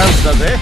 ャンスだぜ。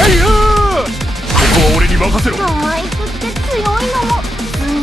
はいよここは俺に任せろ。可愛くって強いのも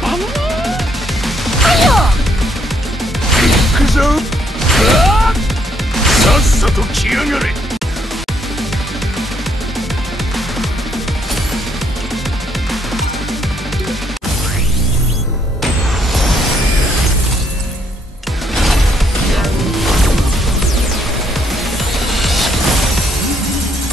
はいよ行くぞ。さっさと来やがれ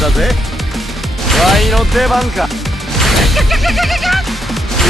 だぜ。ワイの出番か。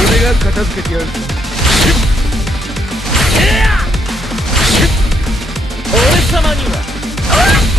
俺が片付けてやる。俺様には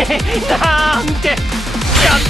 ななんてやっ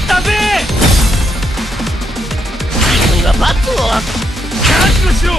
たぜ！君が罰を覚悟しろ！な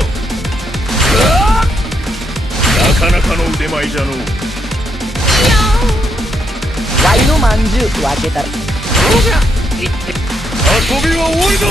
かなかの腕前じゃのう。ワイのまんじゅう分けたら。遊びは終わりだ